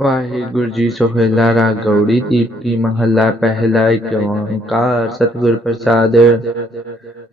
ਵਾਹਿਗੁਰੂ ਜੀ ਸੋਹਿਲਾ ਰਾਗ ਗੌੜੀ ਮਹੱਲਾ, ਪਹਿਲਾ ਏਕ ਓੰਕਾਰ ਸਤਿਗੁਰ ਪ੍ਰਸਾਦ।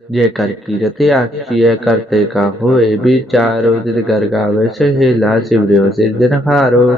ਜੇ ਕਰ ਕੀਰਤ ਆਖੀਐ ਕਰਤੇ ਕਾ ਹੋਏ ਵਿਚਾਰੋ ਦਿਲ ਕਰ ਗਾਵੇ ਸੋਹਿਲਾ ਸਿਵਰਿਓ ਸਿਰਜਨਹਾਰੋ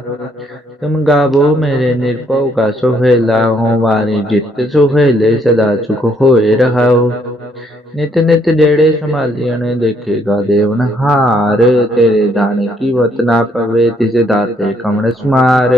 ਤੁਮ ਗਾਵੋ ਮੇਰੇ ਨਿਰਭਉ ਕਾ ਸੋਹਿਲਾ ਹੋ ਵਾਰੀ ਜਿਤ ਸੋਹਿਲੇ ਸਦਾ ਸੁਖ ਹੋਏ ਰਹਾਓ। ਨਿਤ ਨਿਤ ਜਿਹੜੇ ਸੰਭਾਲੀਆਂ ਨੇ, ਦੇਖੇਗਾ ਦੇਵਨਹਾਰ ਤੇਰੇ ਦਾਨ ਕੀਮਤ ਨਾ ਪਵੇ, ਤਿਸ ਦਾਤੇ ਕਮਣ ਸਮਾਰ।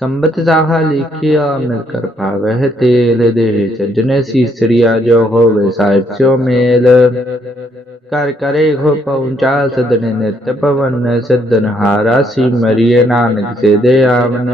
ਸੰਬਤ ਸਾਹਾ ਲਿਖਿਆ, ਮਿਲ ਕਰ ਪਾਵਹਿ ਤੇਲ। ਦੇ ਸੱਜਣੇ ਸੀਸਰੀਆ, ਜੋ ਹੋਵੇ ਸਾਹਿਬ ਸਿਓ ਮੇਲ। ਕਰ ਕਰੇ ਹੋ ਪਹੁੰਚਾ ਸਦਨੇ ਨਿਤ ਪਵਨ, ਸਦਨ ਹਾਰਾ ਸੀ ਮਰੀਏ ਨਾਨਕ ਸੇ ਦੇ ਆਵਨ।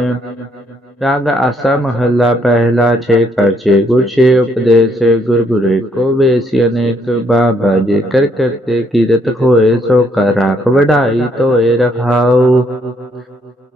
ਰਾਗ ਆਸਾ ਮਹੱਲਾ ਪਹਿਲਾ ਛੇ ਕਰ ਗੁਰ ਛੇ ਉਪਦੇਸ਼ ਗੁਰ ਗੁਰੇ ਕੋ ਵੇਸੀ, ਅਨੇਕ ਬਾਬਾ ਜੇ ਕਰ ਕਰਤੇ ਕੀਰਤ ਹੋਏ ਸੋ ਕਰ ਰਾਖ ਵਢਾਈ ਤੋਏ ਰਖਾਉ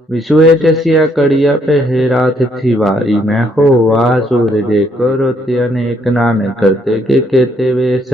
ਵਿਸ਼ੂਏ ਚਸਿਆ ਕੜੀਆ ਪਹਿ ਰਾਤ ਵਾਰੀ ਮੈਂ ਹੋਆ, ਸੂਰਜ ਕੋ ਰੋਤੇ, ਅਨੇਕ ਨਾਨਕ ਕਰਤੇ ਕੇ ਕੇਤੇ ਵੇਸ।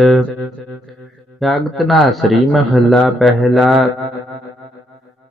ਰਾਗ ਤਨਾਸਰੀ ਮਹੱਲਾ ਪਹਿਲਾ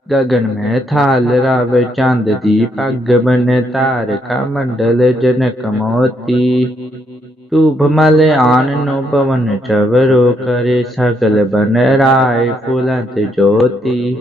ਗਗਨ ਮਹਿ ਥਾਲ ਰਾਵ ਚੰਦ ਦੀ ਪੱਗ ਬਨ ਧਾਰਕ ਮੰਡਲ ਜਨਕ ਮੋਤੀ। ਧੂਪ ਮਲ ਆਨ ਨੂੰ ਪਵਨ ਚਵਰੋ ਕਰੇ ਸਗਲ ਬਨ ਰਾਏ ਫੁਲੰਤ ਜੋਤੀ।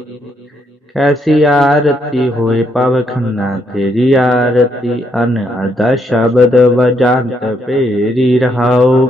ਕੈਸੀ ਆਰਤੀ ਹੋਏ ਪਵ ਖੰਨਾ ਤੇਰੀ ਆਰਤੀ, ਅਨ ਅਦਾ ਸ਼ਬਦ ਵਜਾਂਤ ਭੇਰੀ ਰਹਾਓ।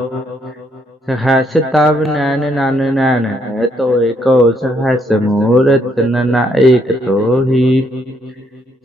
ਸਹਸ ਤਵ ਨੈਨ ਨਨ ਨੈਨ ਹੈ ਤੋਇ ਕੋ ਸਹਸ ਮੂਰਤ ਨਨ ਏਕ ਤੋਹੀ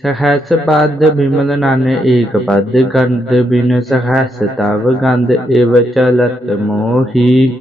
ਸਹਸ ਪਦ ਬਿਮਲ ਨਨ ਏਕ ਪਦ ਗੰਧ ਬਿਨ ਸਹਸ ਤਵ ਗੰਧ ਏਵ ਚਲਤ ਮੋਹੀ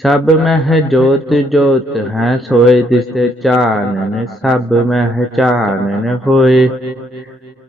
ਸਭ ਮਹਿ ਜੋਤ ਜੋਤ ਹੈ ਸੋਏ ਦਿਸ ਚਾਨਨ ਸਭ ਮਹਿ ਚਾਨਨ ਹੋਏ।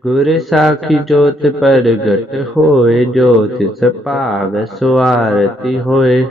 ਗੁਰ ਸਾਖੀ ਜੋਤ ਪ੍ਰਗਟ ਹੋਏ, ਜੋਤਿ ਸਭਾਵ ਸੁਆਰਤੀ ਹੋਏ।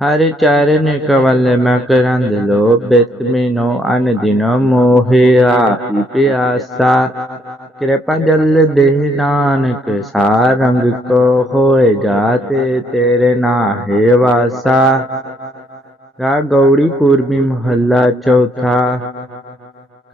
ਹਰ ਚਰਨ ਕਵਲ ਮਕਰੰਦ ਲੋ ਬਿਤ ਮਿਨੋ ਅਨ ਦਿਨ ਮੋਹਿ ਆਹੀ ਪਿਆਸਾ। ਕਿਰਪਾ ਜਲ ਦੇ ਨਾਨਕ, ਸਾਰੰਗ ਕੋ ਹੋਏ ਜਾਤੇ ਤੇਰੇ ਨਾਹੇ ਵਾਸਾ। ਰਾ ਗੌੜੀ ਪੂਰਬੀ ਮਹੱਲਾ ਚੌਥਾ।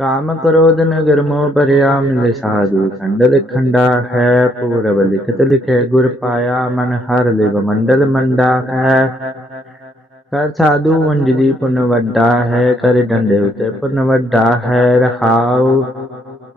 ਕਾਮ ਕ੍ਰੋਧ ਨਗਰ ਮੋਹ ਭਰਿਆ ਮਿਲ ਸਾਧੂ ਖੰਡਲ ਖੰਡਾ ਹੈ ਪੂਰਬ ਲਿਖਤ ਲਿਖੇ ਗੁਰ ਪਾਇਆ ਮਨ ਹਰ ਲਿਵ ਮੰਡਲ ਮੰਡਾ ਹੈ ਕਰ ਸਾਧੂ ਵੰਜਦੀ ਪੁਨ ਵੱਡਾ ਹੈ ਕਰ ਡੰਡੇ ਉਤੇ ਪੁਨ ਵੱਡਾ ਹੈ ਰਹਾਉ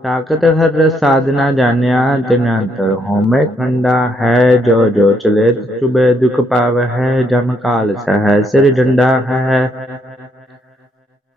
ਤਾਕਤ ਹਰ ਸਾਧਨਾ ਜਾਣਿਆ ਤਿਨ ਅੰਤਰ ਹੋਮੇ ਖੰਡਾ ਹੈ ਜੋ ਜੋ ਚਲੇ ਚੁਬੇ ਦੁਖ ਪਾਵ ਹੈ ਜਮ ਕਾਲ ਸਹਿ ਸਿਰ ਡੰਡਾ ਹੈ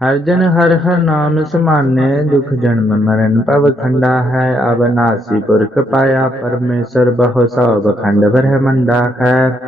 ਹਰ ਜਨ ਹਰ ਹਰ ਨਾਮ ਸਮਾਨੇ, ਦੁਖ ਜਨਮ ਮਰਨ ਪਵ ਖੰਡਾ ਹੈ ਅਬਨਾਸੀ ਪੁਰਖ ਪਾਇਆ ਪਰਮੇਸ਼ਰ, ਬਹੁ ਸਭ ਖੰਡ ਬ੍ਰਹਮੰਡਾ ਹੈ।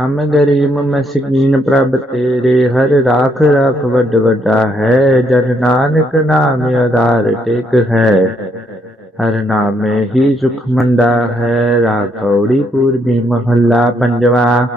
ਹਮ ਗਰੀਬ ਮਸਕੀਨ ਪ੍ਰਭ ਤੇਰੇ, ਹਰ ਰਾਖ ਰਾਖ ਵੱਡ ਵੱਡਾ ਹੈ, ਜਨ ਨਾਨਕ ਨਾਮ ਆਧਾਰ ਟੇਕ ਹੈ। ਹਰ ਨਾਮੇ ਹੀ ਸੁਖ ਮੰਡਾ ਹੈ, ਰਾਖੌੜੀ ਪੂਰਬੀ ਮਹੱਲਾ ਪੰਜਵਾ।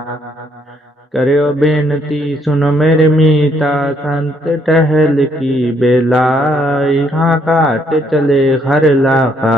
ਕਰਿਓ ਬੇਨਤੀ ਸੁਨ ਮੇਰੇ ਮੀਤਾ ਸੰਤ ਟਹਿਲ ਕੀ ਬੇਲਾਈ ਹਾਂ ਘਾਟ ਚਲੇ ਹਰ ਲਾਖਾ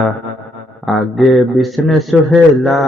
ਆਗੇ ਬਿਸਨ ਸੁਹੇਲਾ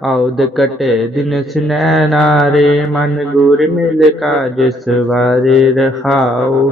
ਔਦ ਕਟੇ ਦਿਨ ਸਨੈ ਨਾਰੇ ਮਨ ਗੁਰ ਮਿਲ ਕਾਜ ਸਵਾਰੇ ਰਹਾਉ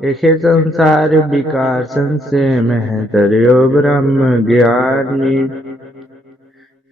ਇਹ ਸੰਸਾਰ ਵਿਕਾਰ ਸੰਸੇ ਮਹਿ ਕਰਿਓ ਬ੍ਰਹਮ ਗਿਆਨੀ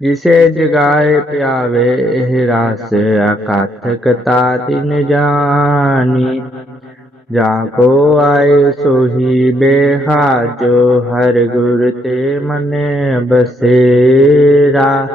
ਜਿਸੇ ਜਗਾਏ ਪਿਆਵੇ ਇਹ ਰਾਸ ਅਕਥ ਕਤਾ ਤਿਨ ਜਾਨੀ ਜਾ ਕੋ ਆਏ ਸੋਹੀ ਬੇਹਾਜੋ ਹਰ ਗੁਰ ਤੇ ਮਨੇ ਬਸੇਰਾ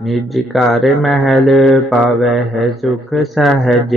ਨਿਜ ਘਰ ਮਹਿਲ ਪਾਵੇ ਹੈ ਸੁਖ ਸਹਜ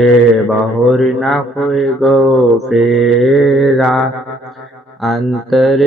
ਬਹੁਰ ਨਾ ਹੋਏ ਗੋ ਫੇਰਾ ਅੰਤਰ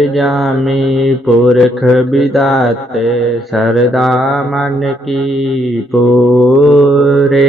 ਜਾਮੀ ਪੁਰਖ ਵਿਦਾਤੇ ਸਰਦਾ ਮਨ ਕੀ ਪੂਰੇ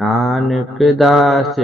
ਨਾਨਕ ਦਾਸ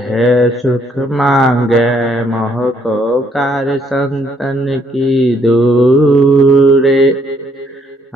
ਹੈ ਸੁਖ ਮੰਗੈ ਮੋਹ ਕੋ ਕਰ ਸੰਤਨ ਕੀ ਦੂਰੇ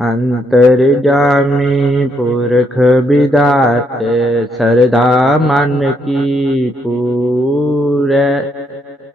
ਅੰਤਰ ਜਾਮੀ ਪੁਰਖ ਵਿਦਾਤੇ ਸਰਦਾ ਮਨ ਕੀ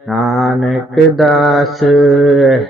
ਪੂਰੇ ਨਾਨਕ ਦਾਸ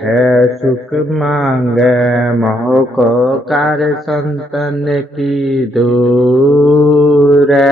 ਹੈ ਸੁਖ ਮੰਗੈ, ਮੋਹ ਕੋ ਕਰ ਸੰਤਨ ਕੀ ਦੂਰੈ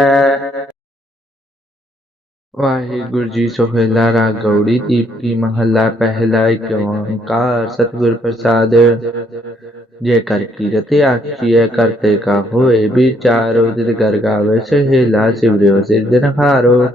ਵਾਹਿਗੁਰੂ ਜੀ ਸੋਹਿਲਾ ਰਾਗ ਗੌੜੀ ਦੀਪਕੀ ਮਹੱਲਾ, ਪਹਿਲਾ ਏਕ ਓੰਕਾਰ ਸਤਿਗੁਰ ਪ੍ਰਸਾਦ। ਜੇ ਕਰ ਕੀਰਤ ਆਖੀਐ ਕਰਤੇ ਕਾ ਹੋਏ ਵਿਚਾਰੋ ਦਿਲ ਗਰ ਗਾਵੇ ਸੋਹਿਲਾ ਸਿਵਰਿਓ ਸਿਰਜਨ ਹਾਰੋ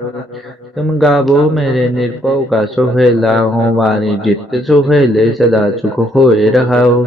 ਤੁਮ ਗਾਵੋ ਮੇਰੇ ਨਿਰਭਉ ਕਾ ਸੋਹਿਲਾ ਹੋ ਵਾਰੀ ਜਿਤ ਸੋਹਿਲੇ ਸਦਾ ਸੁਖ ਹੋਏ ਰਹਾਓ।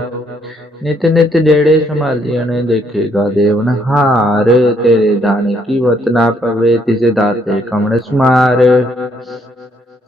ਨਿਤ ਨਿਤ ਜਿਹੜੇ ਸੰਭਾਲੀਆਂ ਨੇ ਦੇਖੇਗਾ ਦੇਵਨਹਾਰ ਤੇਰੇ ਦਾਣੇ ਕੀ ਵਤ ਨਾ ਪਵੇ, ਤਿਸ ਦਾਤੇ ਕਮਣ ਸਮਾਰ।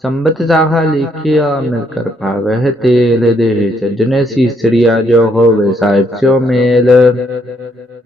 ਸੰਬਤ ਸਾਹਾ ਲਿਖਿਆ, ਮਿਲ ਕਰ ਪਾਵਹਿ ਤੇਲ ਦੇ ਸੱਜਣੇ ਸੀਸੜੀਆ ਜੋ ਹੋਵੇ ਸਾਹਿਬ ਸਿਓ ਮੇਲ।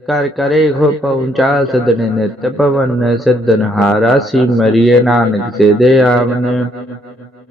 ਕਰ ਕਰੇ ਹੋ ਪਹੁੰਚਾ ਸਦਨੇ ਨਿਤ ਪਵਨ ਸਦਨ ਹਾਰਾ ਸੀ ਮਰੀਏ ਨਾਨਕ ਸੇ ਦੇ ਆਵਨ।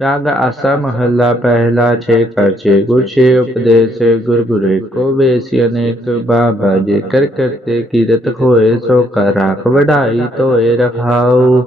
ਰਾਗ ਆਸਾ ਮਹੱਲਾ ਪਹਿਲਾ ਛੇ ਕਰ ਛੇ ਗੁਰ, ਛੇ ਉਪਦੇਸ਼ ਗੁਰ ਗੁਰੇ ਕੋ ਵੇਸੀ ਅਨੇਕ। ਬਾਬਾ ਜੇ ਕਰ ਕਰਤੇ ਕੀਰਤ ਹੋਏ ਸੋ ਕਰ ਰਾਖ ਵਡਾਈ ਧੋਏ ਰਖਾਉ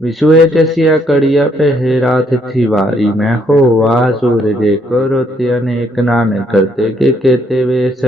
ਵਿਸੁਏ ਚਸਿਆ ਕੜਿਆ ਪਹਿਰਾ ਤਿਥੀ ਵਾਰੀ ਮੈਂ ਹੋਆ। ਸੂਰਜ ਕੋ ਰੋਤੇ ਅਨੇਕ, ਨਾਨਕ ਕਰਤੇ ਕੇ ਕੇਤੇ ਵੇਸ।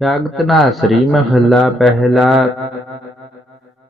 ਰਾਗਤ ਨਾਸਰੀ ਮਹੱਲਾ ਪਹਿਲਾ।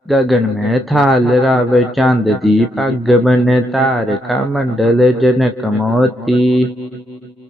ਗगन ਮੈਂ ਥਾਲ ਰਵ ਚੰਦ ਦੀ ਪੱਗ ਬਨ ਤਾਰਕਾ ਮੰਡਲ ਜਨਕ ਮੋਤੀ।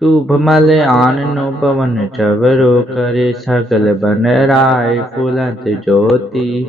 ਧੂਪ ਮਲ ਆਨ ਨੂੰ ਪਵਨ ਚਵਰੋ ਕਰੇ ਸਕਲ ਬਨ ਰਾਏ ਫੁਲੰਤ ਜੋਤੀ।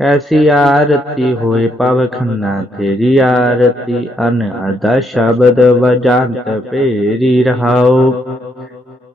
ਕੈਸੀ ਆਰਤੀ ਹੋਏ ਪਵ ਖੰਨਾ ਤੇਰੀ ਆਰਤੀ, ਅਨ ਅਦਾ ਸ਼ਬਦ ਵਜਾਂਤ ਭੇਰੀ ਰਹਾਓ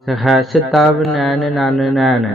ਸਹਸ ਤਵ ਨੈਨ ਨਨ ਨੈਨ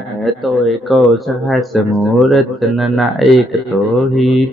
ਤੋਇ ਕੋ ਸਹਸ ਮੂਰਤ ਨਨਾ ਏਕ ਤੋਹੀ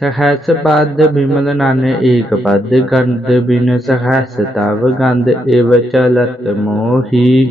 ਸਹਸ ਪਦ ਬਿਮਲ ਨਨ ਏਕ ਪਦ ਗੰਧ ਬਿਨ ਸਹਸ ਤਵ ਗੰਧ ਇਵ ਚਲਤ ਮੋਹੀ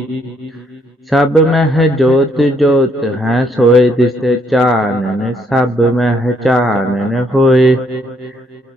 ਸਭ ਮਹਿ ਜੋਤ ਜੋਤ ਹੈ ਸੋਏ ਤਿਸਤੇ ਚਾਨਨ ਸਭ ਮਹਿ ਚਾਨਨ ਹੋਏ।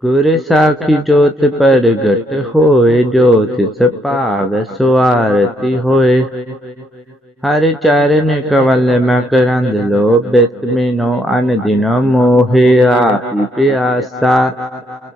ਗੁਰ ਸਾਖੀ ਜੋਤ ਪ੍ਰਗਟ ਹੋਏ, ਜੋਤ ਸਪਾਗ ਸੁਆਰਤੀ ਹੋਏ। ਹਰ ਚਰਨ ਕਵਲ ਮੈਂ ਕਰੰਦ ਲੋ ਬਿਤ ਮਿਨੋ ਅਨ ਦਿਨੋ ਮੋਹਿਆ ਪਿਆਸਾ।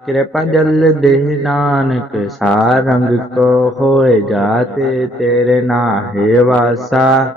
ਕਿਰਪਾ ਜਲ ਦੇ ਨਾਨਕ, ਸਾਰੰਗ ਕੋ ਹੋਏ ਜਾਤੇ ਤੇਰੇ ਨਾਹੇ ਵਾਸਾ।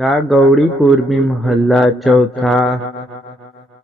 ਰਾ ਗੌੜੀ ਪੂਰਬੀ ਮਹੱਲਾ ਚੌਥਾ।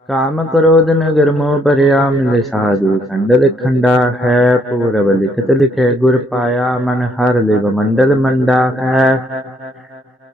ਕਾਮ ਕ੍ਰੋਧ ਨਗਰ ਮੋਹ ਭਰਿਆ, ਮਿਲੇ ਸਾਧੂ ਖੰਡਲ ਖੰਡਾ ਹੈ। ਪੂਰਬ ਲਿਖਤ ਲਿਖੇ ਗੁਰ ਪਾਇਆ, ਮਨ ਹਰ ਲਿਵ ਮੰਡਲ ਮੰਡਾ ਹੈ।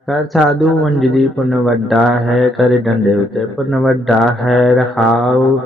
ਕਰ ਸਾਧੂ ਵੰਜਦੀ ਪੁਨ ਵੱਡਾ ਹੈ, ਕਰ ਡੰਡੇ ਉਤੇ ਪੁਨ ਵੱਡਾ ਹੈ। ਰਹਾਉ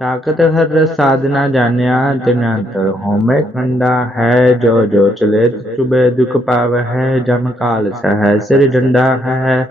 ਤਾਕਤ ਹਰ ਸਾਧਨਾ ਜਾਣਿਆ, ਤਿਨ ਅੰਤਰ ਖੰਡਾ, ਹੈ ਜੋ ਜੋ ਚਲੇ ਚੁਬੇ ਦੁਖ ਪਾਵ, ਹੈ ਜਮ ਕਾਲ ਸਹਿ ਸਿਰ ਡੰਡਾ ਹੈ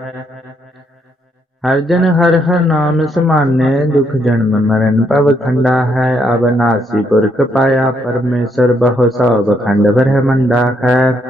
ਹਰ ਜਨ ਹਰ ਹਰ ਨਾਮ ਸਮਾਨੇ, ਦੁਖ ਜਨਮ ਮਰਨ ਭਵ ਖੰਡਾ, ਹੈ ਅਬਨਾਸੀ ਪੁਰਖ ਪਾਇਆ ਪਰਮੇਸ਼ਰ, ਬਹੁ ਸਭ ਖੰਡ ਬ੍ਰਹਮੰਡਾ, ਹੈ।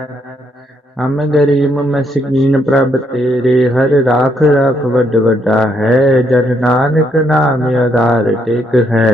ਹਮ ਗਰੀਬ ਮਸਕੀਨ ਪ੍ਰਭ ਤੇਰੇ, ਹਰ ਰਾਖ ਰਾਖ ਵੱਡ ਵੱਡਾ ਹੈ, ਜਨ ਨਾਨਕ ਨਾਮ ਆਧਾਰ ਟੇਕ ਹੈ।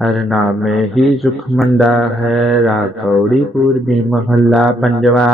ਹਰ ਨਾਮੇ ਹੀ ਸੁਖ ਮੰਡਾ ਹੈ ਰਾਖੌੜੀ ਪੂਰਬੀ ਮਹੱਲਾ ਪੰਜਵਾ।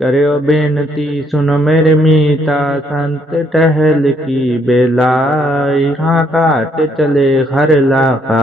ਕਰਿਓ ਬੇਨਤੀ ਸੁਨ ਮੇਰੇ ਮੀਤਾ, ਸੰਤ ਟਹਿਲ ਕੀ ਬੇਲਾਈ ਹਾਂ ਘਾਟ ਚਲੇ ਹਰ ਲਾਖਾ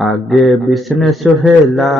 ਆਗੇ ਬਿਸਨ ਸੁਹੇਲਾ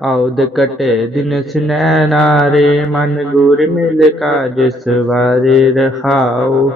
ਔਦ ਕਟੇ ਦਿਨ ਸਨੈ ਨਾਰੇ ਮਨ ਗੁਰ ਮਿਲ ਕਾਜ ਸਵਾਰੇ ਰਖਾਓ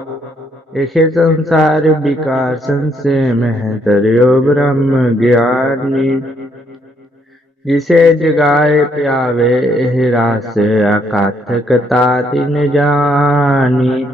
ਇਹ ਸੰਸਾਰ ਵਿਕਾਰ ਸੰਸੇ ਮਹਿ ਦਰਿਓ ਬ੍ਰਹਮ ਗਿਆਨੀ। ਜਿਸੇ ਜਗਾਏ ਪਿਆਵੇ, ਇਹ ਰਾਸ ਅਕਥ ਕਤਾ ਤਿਨ ਜਾਨੀ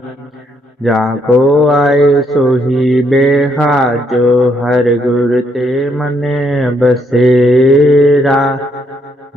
ਜਾ ਕੋ ਆਏ ਸੋਹੀ ਬੇਹਾਜੋ, ਹਰ ਗੁਰ ਤੇ ਮਨੇ ਬਸੇਰਾ।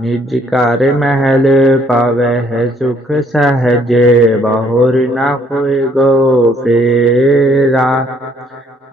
ਨਿਜ ਘਰ ਮਹਿਲ ਪਾਵੇ ਹੈ ਸੁਖ ਸਹਜੇ, ਬਹੁਰ ਨਾ ਹੋਏ ਗੋ ਫੇਰਾ।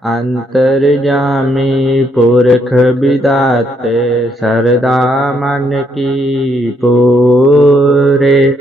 ਅੰਤਰ ਜਾਮੀ ਪੁਰਖ ਵਿਦਾਤੇ, ਸਰਦਾ ਮਨ ਕੀ ਪੂਰੇ।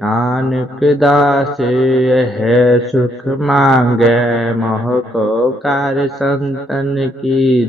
ਨਾਨਕ ਦਾਸ ਹੈ ਸੁਖ ਮੰਗੈ, ਮੋਹ ਕੋ ਕਰ ਸੰਤਨ ਕੀ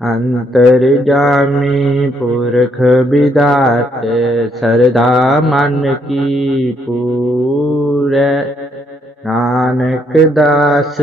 ਦੂਰੇ ਅੰਤਰ ਜਾਮੀ ਪੁਰਖ ਵਿਦਾਤੇ ਸਰਦਾ ਮਨ ਕੀ ਪੂਰੇ ਨਾਨਕ ਦਾਸ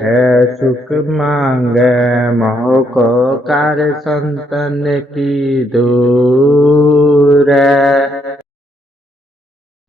ਹੈ ਸੁਖ ਮੰਗੈ ਮੋਹ ਕੋ ਕਰ ਸੰਤਨ ਕੀ ਦੂਰੈ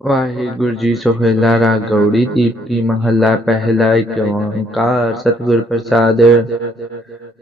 ਵਾਹਿਗੁਰੂ ਜੀ ਸੋਹਿਲਾ ਰਾਗ ਗੌੜੀ ਦੀਪਕੀ ਮਹੱਲਾ ਪਹਿਲਾ ਏਕ ਓੰਕਾਰ ਸਤਿਗੁਰ ਪ੍ਰਸਾਦ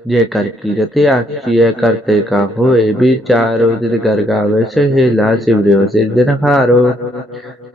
ਜੇ ਕਰ ਕੀਰਤ ਆਖੀਐ ਕਰਤੇ ਕਾ ਹੋਏ ਵਿਚਾਰੋ ਦਿਲ ਗਰ ਗਾਵੇ ਸੋਹਿਲਾ ਸਿਵਰਿਓ ਸਿਰਜਨ ਹਾਰੋ।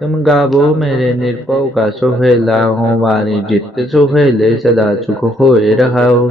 ਤੁਮ ਗਾਵੋ ਮੇਰੇ ਨਿਰਭਉ ਕਾ ਸੋਹਿਲਾ ਹੋ ਵਾਰੀ ਜਿਤ ਸੋਹਿਲੇ, ਸਦਾ ਸੁਖ ਹੋਏ ਰਹਾਓ।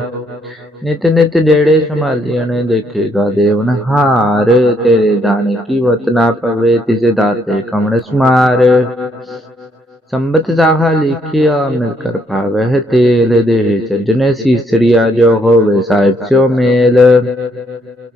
ਨਿਤ ਨਿਤ ਜਿਹੜੇ ਸੰਭਾਲੀਆਂ ਨੇ ਦੇਖੇਗਾ ਦੇਵਨ ਹਾਰ। ਤੇਰੇ ਦਾਣੇ ਕੀ ਵਤਨਾ ਪਵੇ, ਤਿਸ ਦਾਤੇ ਕਮਣ ਸਮਾਰ। ਸੰਬਤ ਸਾਹਾ ਲਿਖਿਆ ਮਿਲ ਕਰ ਪਾਵਹਿ ਤੇਲ ਦੇ ਸੱਜਣੇ ਸੀਸਰੀਆ ਜੋ ਹੋਵੇ ਸਾਹਿਬ ਸਿਓ ਮੇਲ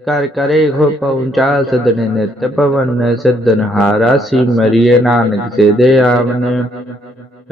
ਕਰ ਕਰੇ ਹੋ ਪਹੁੰਚਾ ਸਦਨੇ ਨਿਤ ਪਵਨ ਸਦਨ ਹਾਰਾ ਸੀ ਮਰੀਏ ਨਾਨਕ ਸੇ ਦੇ ਆਵਨ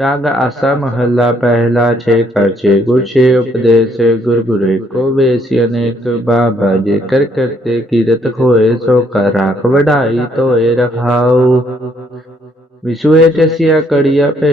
ਰਾਗ ਆਸਾ ਮਹੱਲਾ ਪਹਿਲਾ ਛੇ ਕਰ ਛੇ ਗੁਰ ਛੇ ਉਪਦੇਸ਼ ਗੁਰ ਗੁਰੇ ਕੋ ਵੇਸੀ ਅਨੇਕ ਬਾਬਾ ਜੇ ਕਰ ਕਰਤੇ ਕੀਰਤ ਹੋਏ විසුවේටසිය کڑیا پہ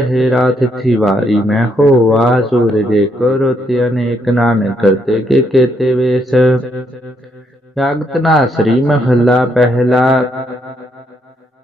تھی واری میں ہوا سورج کو روتے انیک نان کرتے केते کہتے जागतना راگتنا महला पहला پہلا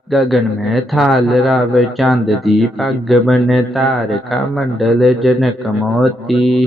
ਗਗਨ ਮੈਂ ਥਾਲ ਰਵ ਚੰਦ ਦੀ ਪੱਗ ਬਨ ਤਾਰਕਾ منڈل ਜਨਕ ਮੋਤੀ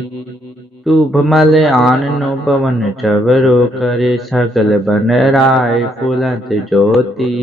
ਤੂਪ مل آن نو پون ਚਵਰੋ ਕਰੇ سگل بن رائے ਫੁਲੰਤ جوتی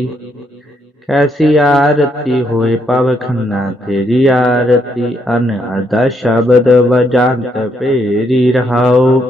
ਕੈਸੀ ਆਰਤੀ ਹੋਏ ਪਵਖਨਾ ਤੇਰੀ ਆਰਤੀ, ਅਨ ਅਦਾ ਸ਼ਬਦ ਵਜੰਤ ਪੇਰੀ ਰਹਾਓ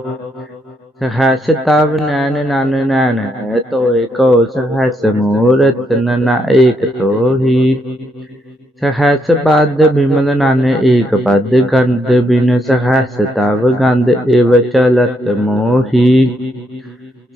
ਸਹਸ ਤਵ ਨੈਨ ਨਨ ਨੈਨ ਹੈ ਤੋਏ ਕੋ ਸਹਸ ਮੂਰਤ ਨਨ ਏਕ ਤੋਹੀ। ਸਹਸ ਪਦ ਬਿਮਲ ਨਨ ਏਕ ਪਦ ਗੰਧ ਬਿਨ, ਸਹਸ ਤਵ ਗੰਧ ਇਵ ਚਲਤ ਮੋਹੀ।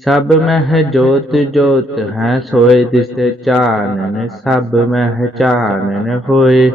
ਸਭ ਮਹਿ ਜੋਤ ਜੋਤ ਹੈ ਸੋਏ ਦਿਸ ਚਾਨਣ ਸਭ ਮਹਿ ਚਾਨਣ ਹੋਏ।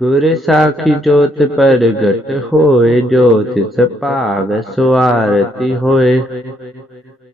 ਗੁਰ ਸਾਖੀ ਜੋਤ ਪ੍ਰਗਟ ਹੋਏ, ਜੋਤ ਸਭਾਗ ਸੁਆਰਤੀ ਹੋਏ।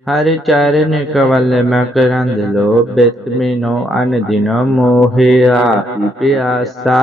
ਹਰ ਚਰਨ ਕਵਲ ਮਕਰੰਦ ਲੋ ਬਿਤ ਮਿਨੋ ਅਨ ਦਿਨ ਪਿਆਸਾ।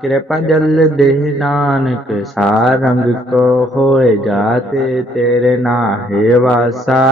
ਕਿਰਪਾ ਜਲ ਦੇ ਨਾਨਕ ਸਾਰੰਗ ਕੋ ਹੋਏ ਜਾਤੇ ਤੇਰੇ ਨਾਹੇ ਵਾਸਾ।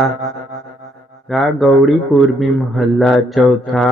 ਰਾ ਗੌੜੀ ਪੂਰਬੀ ਮਹੱਲਾ ਚੌਥਾ।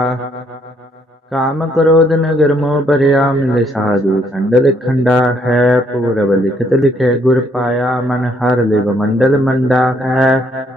ਕਾਮ ਕ੍ਰੋਧ ਨਗਰ ਮੋਹ ਭਰਿਆ ਮਿਲੇ ਸਾਧੂ ਖੰਡਲ ਖੰਡਾ ਹੈ। ਪੂਰਬ ਲਿਖਤ ਲਿਖੇ ਗੁਰ ਪਾਇਆ ਮਨ ਹਰ ਲਿਵ ਮੰਡਲ ਮੰਡਾ ਹੈ।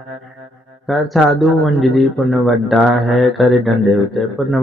ਕਰ ਸਾਧੂ ਵੰਜਦੀ ਪੁਨ ਵੱਡਾ ਹੈ, ਕਰ ਡੰਡੇ ਉਤੇ ਪੁਨ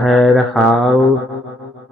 ਹੈ, ਰਹਾਉ।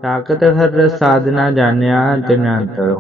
ਤਾਕਤ ਹਰ ਸਾਧਨਾ ਜਾਣਿਆ, ਤਿਨ ਅੰਤਰ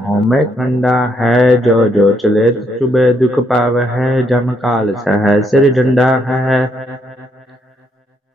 ਖੰਡਾ ਹੈ, ਜੋ ਜੋ ਚਲੇ ਚੁਬੇ ਦੁਖ ਪਾਵ ਹੈ, ਜਮ ਕਾਲ ਸਹਿ ਸਿਰ ਡੰਡਾ ਹੈ।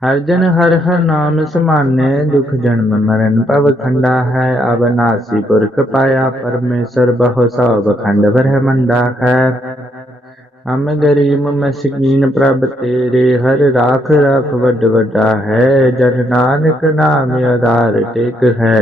ਹਰ ਜਨ ਹਰ ਹਰ ਨਾਮ ਸਮਾਨੇ, ਦੁਖ ਜਨਮ ਮਰਨ ਪਵ ਖੰਡਾ ਹੈ ਅਬਨਾਸੀ ਪੁਰਖ ਪਾਇਆ ਪਰਮੇਸ਼ਰ ਬਹੁ ਸਭ ਖੰਡ ਬ੍ਰਹਮੰਡਾ ਹੈ। ਹਮ ਗਰੀਬ ਮਸਕੀਨ ਪ੍ਰਭ ਤੇਰੇ, ਹਰ ਰਾਖ ਰਾਖ ਵੱਡ ਵੱਡਾ ਹੈ। ਜਨ ਨਾਨਕ ਨਾਮ ਆਧਾਰ ਟੇਕ ਹੈ।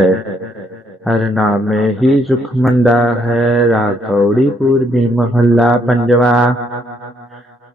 ਹਰ ਨਾਮੇ ਹੀ ਸੁਖ ਮੰਡਾ ਹੈ। ਰਾਖੌੜੀ ਪੂਰਬੀ ਮਹੱਲਾ ਪੰਜਵਾ।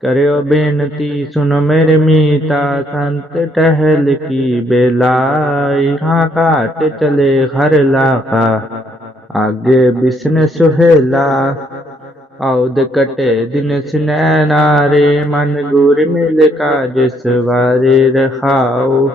ਕਰਿਓ ਬੇਨਤੀ ਸੁਨ ਮੇਰੇ ਮੀਤਾ, ਸੰਤ ਟਹਿਲ ਕੀ ਬੇਲਾਈ। ਹਾਂ ਘਾਟ ਚਲੇ ਹਰ ਲਾਖਾ ਆਗੇ ਬਿਸਨ ਸੁਹੇਲਾ ਔਦ ਕਟੇ ਦਿਨ ਸਨੈ ਨਾਰੇ ਮਨ ਗੁਰ ਮਿਲ ਕਾਜ ਸਵਾਰੇ ਰਹਾਉ।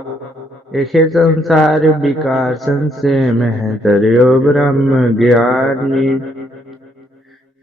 ਇਹ ਸੰਸਾਰ ਵਿਕਾਰ ਸੰਸੇ ਮਹਿ ਦਰਿਓ ਬ੍ਰਹਮ ਗਿਆਨੀ।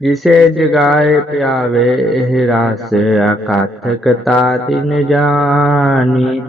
ਜਿਸੇ ਜਗਾਏ ਪਿਆਵੇ, ਇਹ ਰਾਸ ਅਕਥ ਕਤਾ ਤਿਨ ਜਾਨੀ।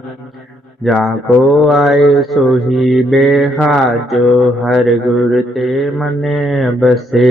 ਜਾ ਕੋ ਆਏ ਸੋਹੀ ਬੇਹਾਜੋ, ਹਰ ਗੁਰ ਤੇ ਮਨੇ ਬਸੇ।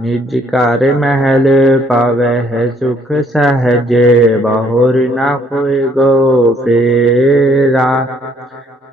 ਨਿਜ ਘਰ ਮਹਿਲ ਪਾਵੈ ਹੈ ਸੁਖ ਸਹਜੇ, ਬਾਹੁਰ ਨਾ ਹੋਏ ਗੋ ਫੇਰਾ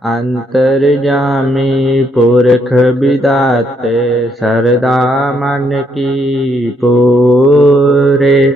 ਅੰਤਰ ਜਾਮੀ ਪੁਰਖ ਵਿਦਾਤੇ, ਸਰਦਾ ਮਨ ਕੀ ਪੂਰੇ।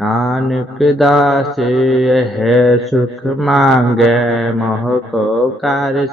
ਨਾਨਕ ਦਾਸ ਹੈ ਸੁਖ ਮੰਗੈ, ਮੋਹ ਕੋ ਕਰ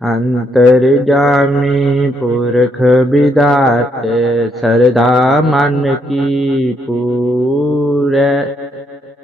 ਸੰਤਨ ਕੀ ਦੂਰੇ ਅੰਤਰ ਜਾਮੀ ਪੁਰਖ ਵਿਦਾਤੇ ਸਰਦਾ ਮਨ ਕੀ ਪੂਰੇ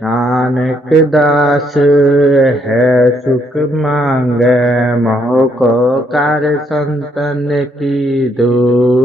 ਨਾਨਕ ਦਾਸ ਹੈ ਸੁਖ ਮੰਗੈ ਮੋਹ ਕੋ ਕਰ ਸੰਤਨ ਕੀ ਦੂਰੈ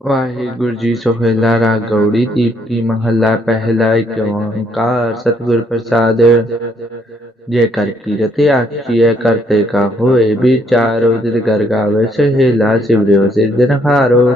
ਵਾਹਿਗੁਰੂ ਜੀ ਸੋਹਿਲਾ ਰਾਗ ਗੌੜੀ ਦੀਪਕੀ ਮਹੱਲਾ ਪਹਿਲਾ ਏਕ ਓੰਕਾਰ ਸਤਿਗੁਰ ਪ੍ਰਸਾਦ ਜੇਕਰ ਕੀਰਤ ਆਖੀਐ ਕਰਤੇ ਕਾ ਹੋਏ ਵਿਚਾਰ ਉਦਿਤ ਕਰ ਗਾਵੇ ਸਹੇਲਾ ਸਿਵਰਿਓ ਸਿਰਜਨਹਾਰੋ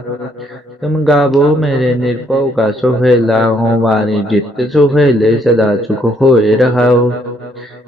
ਤੁਮ ਗਾਵੋ ਮੇਰੇ ਨਿਰਭਉ ਕਾ ਸੋਹਿਲਾ ਹੋ ਵਾਰੀ ਜਿਤ ਸੋਹਿਲੇ, ਸਦਾ ਸੁਖ ਹੋਏ ਰਹਾਓ।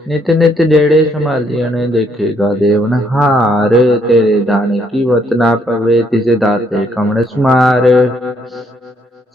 ਨਿਤ ਨਿਤ ਜਿਹੜੇ ਸੰਭਾਲੀਆਂ ਨੇ ਦੇਖੇਗਾ ਦੇਵਨਹਾਰ ਤੇਰੇ ਦਾਣੇ ਕੀ ਵਤ ਨਾ ਪਵੇ, ਤਿਸ ਦਾਤੇ ਕਮਣ ਸਮਾਰ।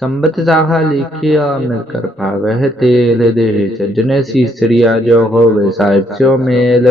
ਸੰਬਤ ਸਾਹਾ ਲਿਖਿਆ ਮਿਲ ਕਰ ਪਾਵਹਿ ਤੇਲ ਦੇ ਸੱਜਣੇ ਸੀਸਰੀਆ ਜੋ ਹੋਵੇ ਸਾਹਿਬ ਸਿਓ ਮੇਲ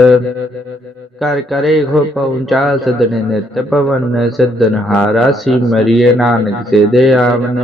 ਕਰ ਕਰੇ ਹੋ ਪਹੁੰਚਾ ਸਦਨੇ ਨਿਤ ਪਵਨ ਸਦਨ ਹਾਰਾ ਸੀ ਮਰੀਏ ਨਾਨਕ ਸੇ ਦੇ ਆਵਨ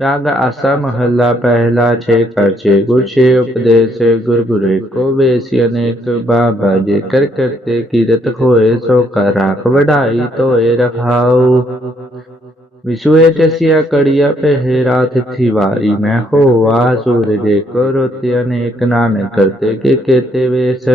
ਰਾਗ ਆਸਾ ਮਹੱਲਾ ਪਹਿਲਾ ਛੇ ਕਰ ਛੇ ਗੁਰ ਛੇ ਉਪਦੇਸ਼ ਗੁਰ ਗੁਰੇ ਕੋ ਵੇਸੀ ਅਨੇਕ ਬਾਬਾ ਜੇ ਕਰ ਕਰਤੇ ਕੀਰਤ ਹੋਏ ਸੋ ਕਰ ਰਾਖ ਵਢਾਈ ਧੋਏ ਰਖਾਉ વિષુએ કડિયા પહે રાત થી વારી મેં હોવા સુર જે કરો તે અનેક નાન કરતે કે કેતે વેશ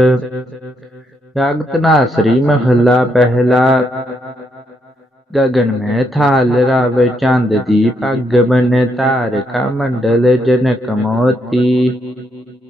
રાગતના શ્રી મહલા પહેલા ਗਗਨ ਮੈਂ ਥਾਲ ਰਾਵ ਚੰਦ ਦੀ ਪੱਗ ਬਨ ਤਾਰਕਾ ਮੰਡਲ ਜਨਕ ਮੋਤੀ।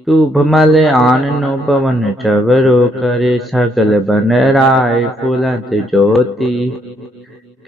ਧੂਪ ਮਲ ਆਨ ਨੋ ਪਵਨ ਚਵਰੋ ਕਰੇ ਸਕਲ ਬਨ ਰਾਏ ਫੁਲੰਤ ਜੋਤੀ।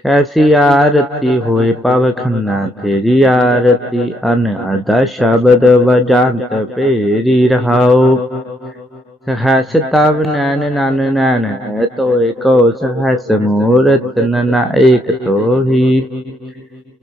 ਕੈਸੀ ਆਰਤੀ ਹੋਏ ਪਵ ਖੰਨਾ, ਤੇਰੀ ਆਰਤੀ ਅਨ ਅਦਾ ਸ਼ਬਦ ਵਜੰਤ ਭੇਰੀ ਰਹਾਓ ਸਹਸ ਤਵ ਨੈਣ ਨਨ ਨੈਣ ਹੈ ਤੋਇ ਕੋ ਸਹਸ ਮੂਰਤ ਨਨਾ ਏਕ ਤੋਹੀ।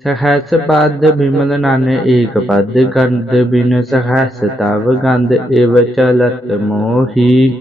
ਸਹਸ ਪਦ ਬਿਮਲ ਨਨ ਏਕ ਪਦ, ਗੰਧ ਬਿਨ ਸਹਸ ਤਵ ਗੰਧ ਇਵ ਚਲਤ ਮੋਹੀ।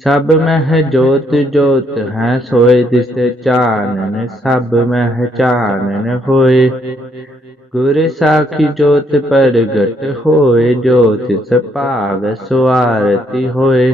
ਸਭ ਮਹਿ ਜੋਤ ਜੋਤ ਹੈ ਸੋਏ ਦਿਸ ਚਾਨਨ ਸਭ ਮਹਿ ਚਾਨਨ ਹੋਏ। ਗੁਰ ਸਾਖੀ ਜੋਤ ਪ੍ਰਗਟ ਹੋਏ, ਜੋਤ ਸਪਾਗ ਸਵਾਰਤੀ ਹੋਏ।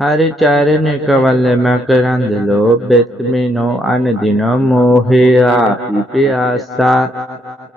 ਹਰ ਚਰਨ ਕਵਲ ਮਕਰੰਦ ਲੋ ਬਿਤ ਮਿਨੋ ਅਨ ਦਿਨ ਮੋਹਿ ਪਿਆਸਾ।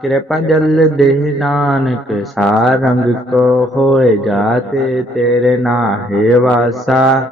ਕਿਰਪਾ ਜਲ ਦੇ ਨਾਨਕ, ਸਾਰੰਗ ਕੋ ਹੋਏ ਜਾਤੇ ਤੇਰੇ ਨਾਹੇ ਵਾਸਾ।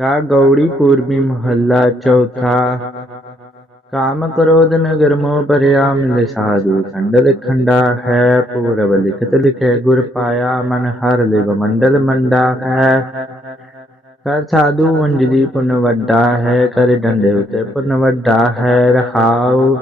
ਰਾ ਗੌੜੀ ਪੂਰਬੀ ਮਹੱਲਾ ਚੌਥਾ। ਕਾਮ ਕ੍ਰੋਧ ਨਗਰ ਮੋਹ ਭਰਿਆ, ਮਿਲੇ ਸਾਧੂ ਖੰਡਲ ਖੰਡਾ ਹੈ। ਪੂਰਬ ਲਿਖਤ ਲਿਖੇ ਗੁਰ ਪਾਇਆ, ਮਨ ਹਰ ਲਿਵ ਮੰਡਲ ਮੰਡਾ ਹੈ। ਕਰ ਸਾਧੂ ਵੰਜਦੀ ਪੁੰਨ ਵੱਡਾ ਹੈ, ਕਰ ਡੰਡੇ ਉਤੇ ਪੁਨ ਵੱਡਾ ਹੈ, ਰਹਾਉ।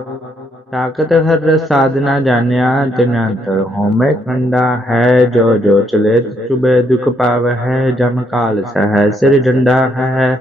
ਤਾਕਤ ਹਰ ਸਾਧਨਾ ਜਾਣਿਆ, ਤਿਨ ਅੰਤਰ ਹੋਮੇ ਖੰਡਾ ਹੈ, ਜੋ ਜੋ ਚਲੇ ਚੁਬੇ ਦੁਖ ਪਾਵ ਹੈ, ਜਮ ਕਾਲ ਸਹਿ ਸਿਰ ਡੰਡਾ ਹੈ।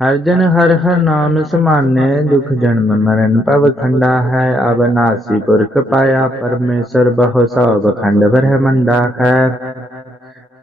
ਹਰ ਜਨ ਹਰ ਹਰ ਨਾਮ ਸਮਾਨੇ, ਦੁਖ ਜਨਮ ਮਰਨ ਭਵ ਖੰਡਾ ਹੈ ਅਬਨਾਸੀ ਪੁਰਖ ਪਾਇਆ ਪਰਮੇਸ਼ਰ, ਬਹੁ ਸਭ ਖੰਡ ਬ੍ਰਹਮੰਡਾ ਹੈ।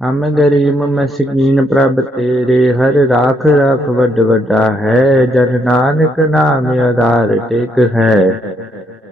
ਹਮ ਗਰੀਬ ਮਸਕੀਨ ਪ੍ਰਭ ਤੇਰੇ, ਹਰ ਰਾਖ ਰਾਖ ਵੱਡ ਵੱਡਾ ਹੈ, ਜਨ ਨਾਨਕ ਨਾਮ ਆਧਾਰ ਟੇਕ ਹੈ।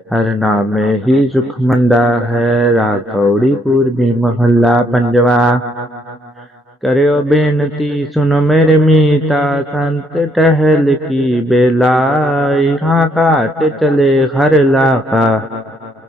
ਹਰ ਨਾਮੇ ਹੀ ਸੁਖ ਮੰਡਾ ਹੈ ਰਾਖੌੜੀ ਪੂਰਬੀ ਮਹੱਲਾ ਪੰਜਵਾ। ਕਰਿਓ ਬੇਨਤੀ, ਸੁਨ ਮੇਰੇ ਮੀਤਾ, ਸੰਤ ਟਹਿਲ ਕੀ ਬੇਲਾਈ ਹਾਂ ਘਾਟ ਚਲੇ ਹਰ ਲਾਖਾ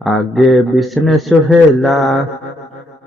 ਆਗੇ ਬਿਸਨ ਸੁਹੇਲਾ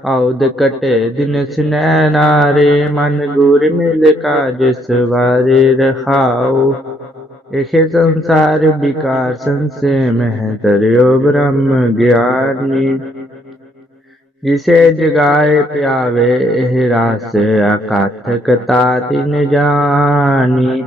ਔਦ ਕਟੇ ਦਿਨ ਸਨੈ ਨਾਰੇ ਮਨ ਗੁਰ ਮਿਲ ਕਾਜ ਸਵਾਰੇ ਰਹਾਉ। ਇਹ ਸੰਸਾਰ ਵਿਕਾਰ ਸੰਸੇ ਮਹਿ ਤਰਿਓ ਬ੍ਰਹਮ ਗਿਆਨੀ। ਜਿਸੇ ਜਗਾਏ ਪਿਆਵੇ, ਇਹ ਰਾਸ ਅਕਥ ਕਤਾ ਤਿਨ ਜਾਨੀ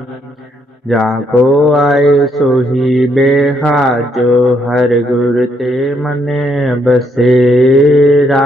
ਜਾ ਕੋ ਆਏ ਸੋਹੀ ਬੇਹਾਜੋ, ਹਰ ਗੁਰ ਤੇ ਮਨੇ ਬਸੇਰਾ।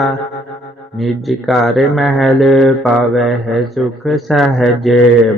ਨਿਜ ਘਰ ਮਹਿਲ ਪਾਵੇ, ਹੈ ਸੁਖ ਸਹਜ,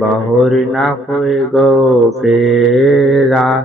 ਬਹੁਰ ਨਾ ਹੋਏ ਗੋ ਫੇਰਾ।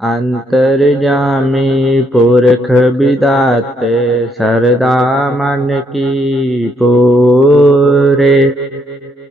ਅੰਤਰ ਜਾਮੀ ਪੁਰਖ ਵਿਦਾਤੇ, ਸਰਦਾ ਮਨ ਕੀ ਪੂਰੇ।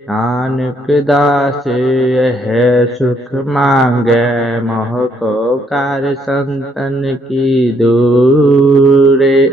ਨਾਨਕ ਦਾਸ, ਹੈ ਸੁਖ ਮੰਗੈ, ਮੋਹ ਕੋ ਕਰ ਸੰਤਨ ਕੀ ਦੂਰੇ।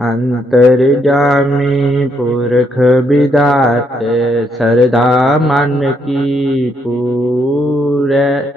ਅੰਤਰ ਜਾਮੀ ਪੁਰਖ ਵਿਦਾਤੇ, ਸਰਦਾ ਮਨ ਕੀ ਪੂਰੇ।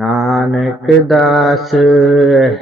ਨਾਨਕ ਦਾਸ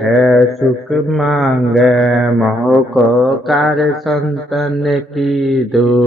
ਹੈ ਸੁਖ ਮੰਗੈ, ਮੋਹ ਕੋ ਕਰ ਸੰਤਨ ਕੀ ਦੂਰੈ।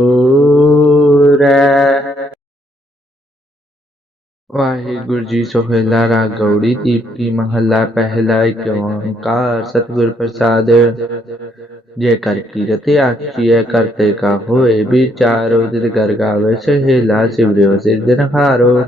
ਵਾਹਿਗੁਰੂ ਜੀ ਸੋਹਿਲਾ ਰਾਗ ਗੌੜੀ ਦੀਪਕੀ ਮਹੱਲਾ, ਪਹਿਲਾ ਏਕ ਓੰਕਾਰ ਸਤਿਗੁਰ ਪ੍ਰਸਾਦ ਜੇ ਕਰ ਕੀਰਤ ਆਖੀਐ ਕਰਤੇ ਕਾ ਹੋਏ ਵਿਚਾਰੋ ਦਿਲ ਕਰ ਗਾਵੇ ਸੋਹਿਲਾ ਸਿਵਰਿਓ ਸਿਰਜਨਹਾਰੋ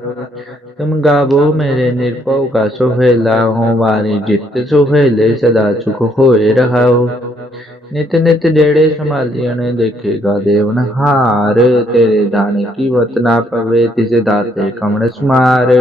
ਤੁਮ ਗਾਵੋ ਮੇਰੇ ਨਿਰਭਉ ਕਾ ਸੋਹਿਲਾ ਹੋ ਵਾਰੀ ਜਿਤ ਸੋਹਿਲੇ, ਸਦਾ ਸੁਖ ਹੋਏ ਰਹਾਓ। ਨਿਤ ਨਿਤ ਜਿਹੜੇ ਸੰਭਾਲੀਆਂ ਨੇ ਦੇਖੇਗਾ ਦੇਵਨਹਾਰ ਤੇਰੇ ਦਾਣੇ ਕੀ ਵਤ ਨਾ ਪਵੇ, ਤਿਸ ਦਾਤੇ ਕਮਣ ਸਮਾਰ।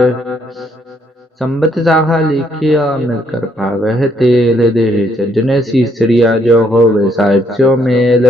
ਸੰਬਤ ਸਾਹਾ ਲਿਖਿਆ ਮਿਲ ਕਰ ਪਾਵਹਿ ਤੇਲ ਦੇ ਸੱਜਣੇ ਸੀਸਰੀਆ ਜੋ ਹੋਵੇ ਸਾਹਿਬ ਸਿਓ ਮੇਲ।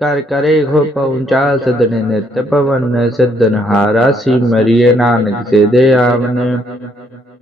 ਕਰ ਕਰੇ ਹੋ ਪਹੁੰਚਾ ਸਦਨੇ ਨਿਤ ਪਵਨ ਸਦਨ ਹਾਰਾ ਸੀ ਮਰੀਏ ਨਾਨਕ ਸੇ ਦੇ ਆਵਨ।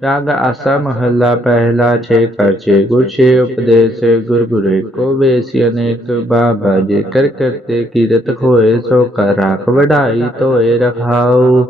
ਰਾਗ ਆਸਾ ਮਹੱਲਾ ਪਹਿਲਾ ਛੇ ਕਰ ਛੇ ਗੁਰ ਛੇ ਉਪਦੇਸ਼, ਗੁਰ ਗੁਰੇ ਕੋ ਵੇਸੀ ਅਨੇਕ ਬਾਬਾ ਜੇ ਕਰ ਕਰਤੇ ਕੀਰਤ ਹੋਏ ਸੋ ਕਰ ਰਾਖ ਵਡਾਈ ਧੋਏ ਰਖਾਉ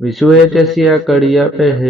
විසුවේටසිය कड़िया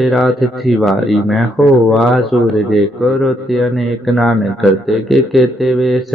रात थी वारी मैं होवा सूरजे को रोते अनेक नान करते के केते वेश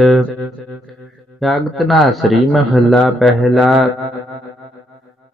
रागतना श्री महला पहला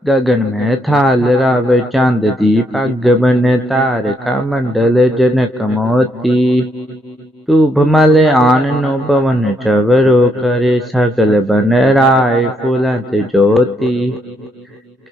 ਗਗਨ ਮੈਂ ਥਾਲ ਰਵ ਚੰਦ ਦੀ ਪੱਗ ਬਨ ਤਾਰ ਤਾਰਕਾ ਮੰਡਲ ਜਨਕ ਮੋਤੀ। ਤੂਪ ਮਲ ਆਨ ਨੂੰ ਪਵਨ ਚਵਰੋ ਕਰੇ ਸਗਲ ਬਨ ਰਾਏ ਫੁਲੰਤ ਜੋਤੀ।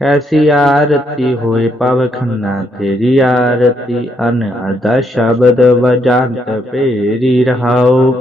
ਕੈਸੀ ਆਰਤੀ ਹੋਏ ਪਵ ਖੰਨਾ, ਤੇਰੀ ਆਰਤੀ ਅਨ ਅਦਾ ਸ਼ਬਦ ਵਜੰਤ ਪੇਰੀ ਰਹਾਓ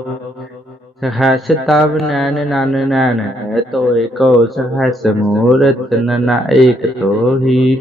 ਸਹਸ ਤਵ ਨੈਨ ਨਨ ਨੈਨ ਹੈ ਤੋਏ ਕੋ ਸਹਸ ਮੂਰਤ ਨਨ ਏਕ ਤੋਹੀ।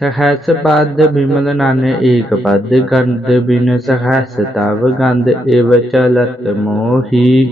ਸਹਸ ਪਦ ਬਿਮਲ ਨਨ ਏਕ ਪਦ, ਗੰਧ ਬਿਨ ਸਹਸ ਤਵ ਗੰਧ ਇਵ ਚਲਤ ਮੋਹੀ।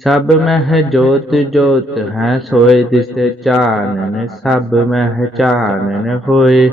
ਸਭ ਮਹਿ ਜੋਤ ਜੋਤ ਹੈ ਸੋਏ ਦਿਸ ਚਾਨਣ, ਸਭ ਮਹਿ ਚਾਨਣ ਹੋਏ।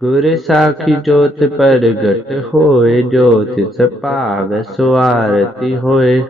ਗੁਰ ਸਾਖੀ ਜੋਤ ਪ੍ਰਗਟ ਹੋਏ, ਜੋਤਿ ਸਭਾਵ ਸੁਆਰਤੀ ਹੋਏ।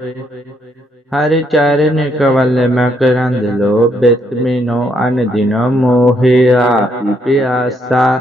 ਹਰ ਚਰਨ ਕਵਲ ਮਕਰੰਦ ਲੋ ਬਿਤ ਮਿਨੋ ਅਨ ਦਿਨ ਮੋਹਿ ਆਹੀ ਪਿਆਸਾ।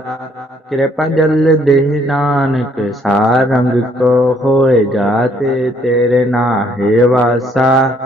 ਕਿਰਪਾ ਜਲ ਦੇ ਨਾਨਕ, ਸਾਰੰਗ ਕੋ ਹੋਏ ਜਾਤੇ ਤੇਰੇ ਨਾਹੇ ਵਾਸਾ।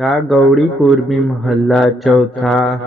ਰਾ ਗੌੜੀ ਪੂਰਬੀ ਮਹੱਲਾ ਚੌਥਾ।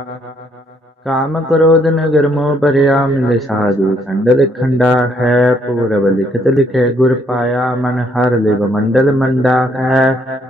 ਕਾਮ ਕ੍ਰੋਧ ਨਗਰ ਮੋਹ ਭਰਿਆ, ਮਿਲੇ ਸਾਧੂ ਖੰਡਲ ਖੰਡਾ ਹੈ। ਪੂਰਬ ਲਿਖਤ ਲਿਖੇ ਗੁਰ ਪਾਇਆ, ਮਨ ਹਰ ਲਿਵ ਮੰਡਲ ਮੰਡਾ ਹੈ।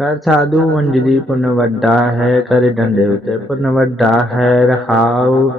ਕਰ ਸਾਧੂ ਵੰਜਦੀ ਪੁਨ ਵੱਡਾ ਹੈ, ਕਰ ਡੰਡੇ ਉਤੇ ਪੁਨ ਵੱਡਾ ਹੈ, ਰਹਾਉ।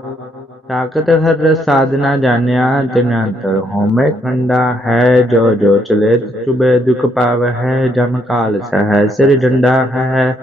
ਤਾਕਤ ਹਰ ਸਾਧਨਾ ਜਾਣਿਆ, ਤਿਨ ਅੰਤਰ ਹੋਮੇ ਹੈ, ਜੋ ਜੋ ਚਲੇ ਚੁਬੇ ਦੁਖ ਪਾਵ ਹੈ, ਜਮ ਕਾਲ ਸਹਿ ਸਿਰ ਡੰਡਾ ਹੈ।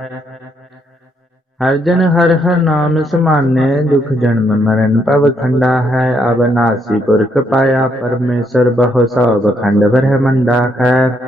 ਹਰ ਜਨ ਹਰ ਹਰ ਨਾਮ ਸਮਾਨੇ, ਦੁਖ ਜਨਮ ਮਰਨ ਪਵ ਖੰਡਾ ਹੈ ਅਬਨਾਸੀ ਪੁਰਖ ਪਾਇਆ ਪਰਮੇਸ਼ਰ ਬਹੁ ਸਭ ਖੰਡ ਬ੍ਰਹਮੰਡਾ ਹੈ।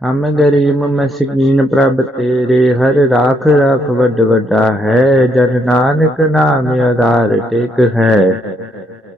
ਹਮ ਗਰੀਬ ਮਸਕੀਨ ਪ੍ਰਭ ਤੇਰੇ, ਹਰ ਰਾਖ ਰਾਖ ਵੱਡ ਵੱਡਾ ਹੈ, ਜਨ ਨਾਨਕ ਨਾਮ ਆਧਾਰ ਟੇਕ ਹੈ।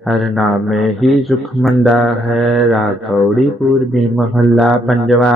ਹਰ ਨਾਮੇ ਹੀ ਸੁਖ ਮੰਡਾ ਹੈ, ਰਾਖੌੜੀ ਪੂਰਬੀ ਮਹੱਲਾ ਪੰਜਵਾ।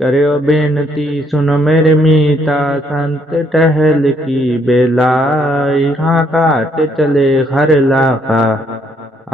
ਕਰਿਓ ਬੇਨਤੀ ਸੁਨ ਮੇਰੇ ਮੀਤਾ, ਸੰਤ ਟਹਿਲ ਕੀ ਬੇਲਾਈ ਹਾਂ ਘਾਟ ਚਲੇ ਹਰ ਲਾਖਾ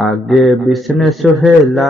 ਆਗੇ ਬਿਸਨ ਸੁਹੇਲਾ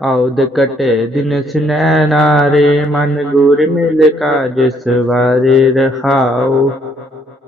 ਔਦ ਕਟੇ ਦਿਨ ਸਨੈ ਨਾਰੇ ਮਨ ਗੁਰ ਮਿਲ ਕਾਜ ਸਵਾਰੇ ਰਹਾਉ।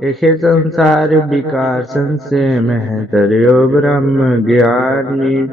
ਇਹ ਸੰਸਾਰ ਵਿਕਾਰ ਸੰਸੇ ਮਹਿ ਤਰਿਓ ਬ੍ਰਹਮ ਗਿਆਨੀ।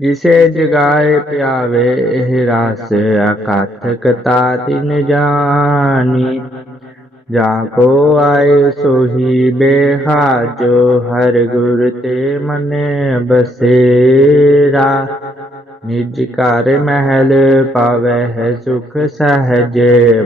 ਜਿਸੇ ਜਗਾਏ ਪਿਆਵੇ, ਇਹ ਰਾਸ ਅਕਥ ਕਤਾ ਤਿਨ ਜਾਨੀ। ਜਾ ਕੋ ਆਏ ਸੋਹੀ ਬੇਹਾਜੋ, ਹਰ ਗੁਰ ਤੇ ਮਨੇ ਬਸੇਰਾ। ਨਿਜ ਘਰ ਮਹਿਲ ਪਾਵੇ ਹੈ ਸੁਖ ਸਹਜ,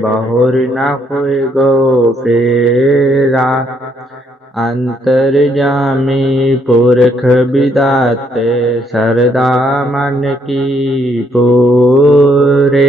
ਬਾਹਰ ਨਾ ਹੋਏ ਗੋ ਫੇਰਾ। ਅੰਤਰ ਜਾਮੀ ਪੁਰਖ ਵਿਦਾਤੇ, ਸਰਦਾ ਮਨ ਕੀ ਪੂਰੇ।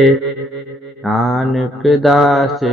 ਨਾਨਕ ਦਾਸ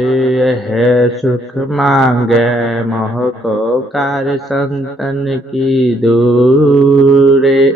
ਹੈ ਸੁਖ ਮੰਗੈ, ਮੋਹ ਕੋ ਕਰ ਸੰਤਨ ਕੀ ਦੂਰੇ।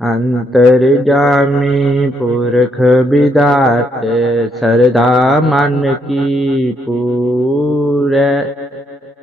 ਅੰਤਰ ਜਾਮੀ ਪੁਰਖ ਵਿਦਾਤੇ, ਸਰਦਾ ਮਨ ਕੀ ਪੂਰੇ।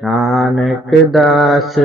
ਨਾਨਕ ਦਾਸ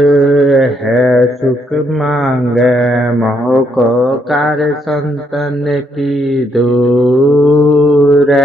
ਹੈ ਸੁਖ ਮੰਗੈ ਮੋਹ ਕੋ ਕਰ ਸੰਤਨ ਕੀ ਦੂਰੈ।